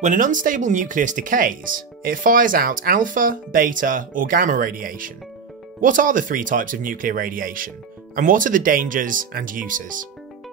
When an unstable nucleus decays, it fires out alpha, beta, or gamma radiation. What are the three types of nuclear radiation, and what are the dangers and uses?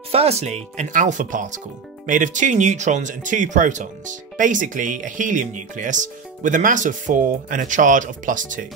Firstly, an alpha particle, made of two neutrons and two protons, basically a helium nucleus with a mass of 4 and a charge of plus 2.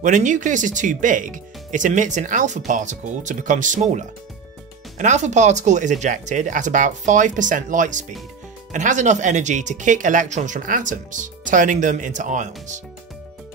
When a nucleus is too big, it emits an alpha particle to become smaller. An alpha particle is ejected at about 5% light speed and has enough energy to kick electrons from atoms, turning them into ions.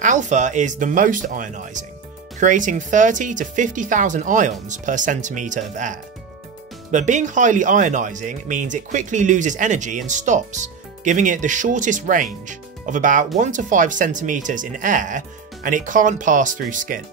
Alpha is the most ionising, creating 30 to 50,000 ions per centimetre of air. But being highly ionising means it quickly loses energy and stops, giving it the shortest range of about 1 to 5 centimetres in air and it can't pass through skin.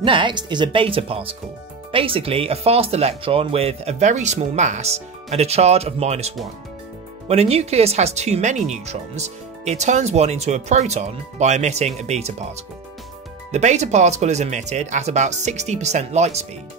Next is a beta particle, basically a fast electron with a very small mass and a charge of minus 1. When a nucleus has too many neutrons, it turns one into a proton by emitting a beta particle. The beta particle is emitted at about 60% light speed.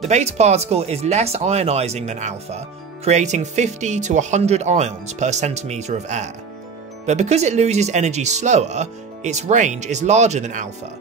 The beta particle is less ionising than alpha, creating 50 to 100 ions per centimetre of air. But because it loses energy slower, its range is larger than alpha,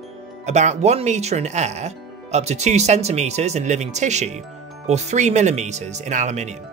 about 1 metre in air, up to 2 centimetres in living tissue, or 3 millimetres in aluminium.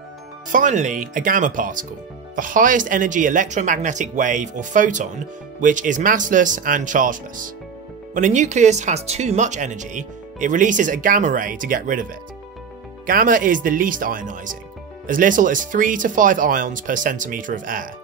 Finally, a gamma particle, the highest energy electromagnetic wave or photon, which is massless and chargeless. When a nucleus has too much energy, it releases a gamma ray to get rid of it. Gamma is the least ionising, as little as 3 to 5 ions per centimetre of air.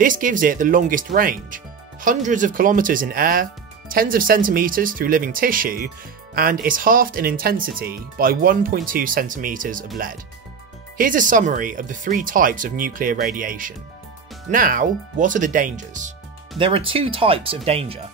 This gives it the longest range, hundreds of kilometres in air, tens of centimetres through living tissue, and is halved in intensity by 1.2 centimetres of lead. Here's a summary of the three types of nuclear radiation. Now, what are the dangers? There are two types of danger.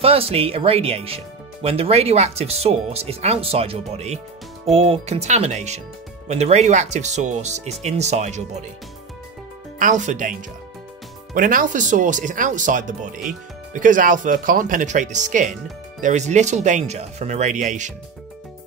Firstly, irradiation, when the radioactive source is outside your body, or contamination, when the radioactive source is inside your body. Alpha danger. When an alpha source is outside the body, because alpha can't penetrate the skin, there is little danger from irradiation.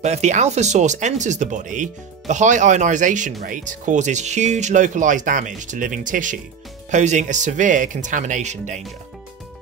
But if the alpha source enters the body, the high ionisation rate causes huge localised damage to living tissue, posing a severe contamination danger.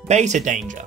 Beta danger.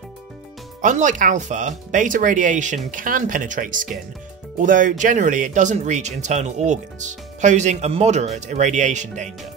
Unlike alpha, beta radiation can penetrate skin, although generally it doesn't reach internal organs, posing a moderate irradiation danger.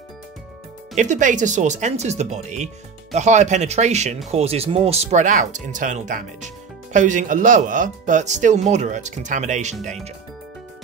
If the beta source enters the body, the higher penetration causes more spread out internal damage, posing a lower but still moderate contamination danger.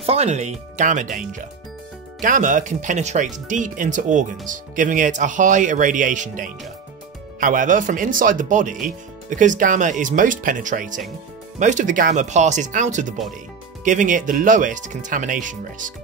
Finally, gamma danger. Gamma can penetrate deep into organs, giving it a high irradiation danger. However, from inside the body, because gamma is most penetrating, most of the gamma passes out of the body, giving it the lowest contamination risk.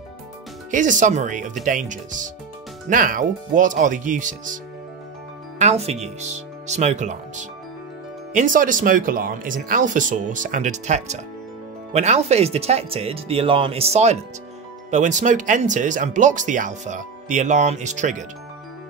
Here's a summary of the dangers. Now, what are the uses? Alpha use smoke alarms. Inside a smoke alarm is an alpha source and a detector. When alpha is detected, the alarm is silent, but when smoke enters and blocks the alpha, the alarm is triggered.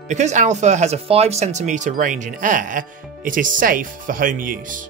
Because alpha has a 5cm range in air, it is safe for home use.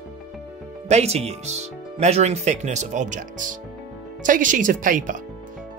Beta use, measuring thickness of objects. Take a sheet of paper.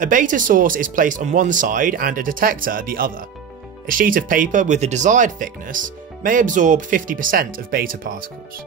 A beta source is placed on one side and a detector the other. A sheet of paper with the desired thickness may absorb 50% of beta particles.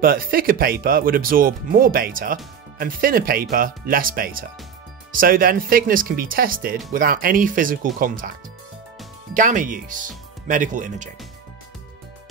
But thicker paper would absorb more beta and thinner paper less beta. So then thickness can be tested without any physical contact. Gamma use, medical imaging.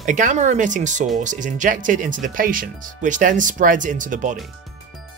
A gamma emitting source is injected into the patient, which then spreads into the body.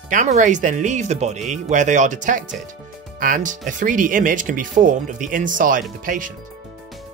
Gamma rays then leave the body where they are detected, and a 3D image can be formed of the inside of the patient.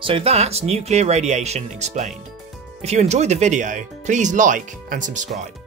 So that's nuclear radiation explained. If you enjoyed the video, please like and subscribe.